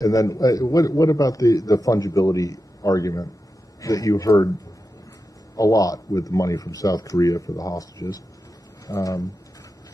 And then uh, what, what about the, the fungibility argument that you heard a lot with the money from South Korea for the hostages? Um,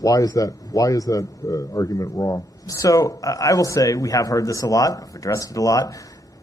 why is that, why is that uh, argument wrong? So I will say we have heard this a lot. I've addressed it a lot.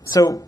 So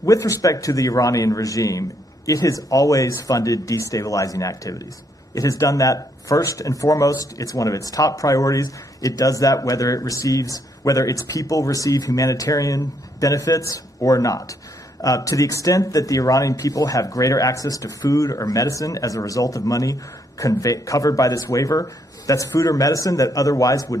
with respect to the Iranian regime, it has always funded destabilizing activities. It has done that first and foremost. It's one of its top priorities. It does that whether it receives, whether its people receive humanitarian benefits or not. Uh, to the extent that the Iranian people have greater access to food or medicine as a result of money convey, covered by this waiver, that's food or medicine that otherwise would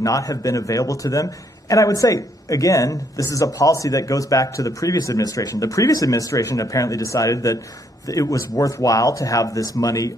not have been available to them. And I would say, again, this is a policy that goes back to the previous administration. The previous administration apparently decided that it was worthwhile to have this money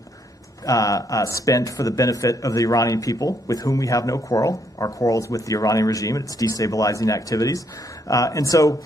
uh, uh, spent for the benefit of the Iranian people, with whom we have no quarrel. Our quarrel is with the Iranian regime and its destabilizing activities. Uh, and so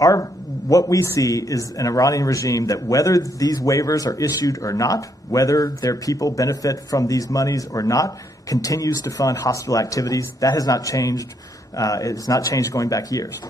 our, what we see is an Iranian regime that whether these waivers are issued or not, whether their people benefit from these monies or not, continues to fund hostile activities. That has not changed. Uh, it's not changed going back years.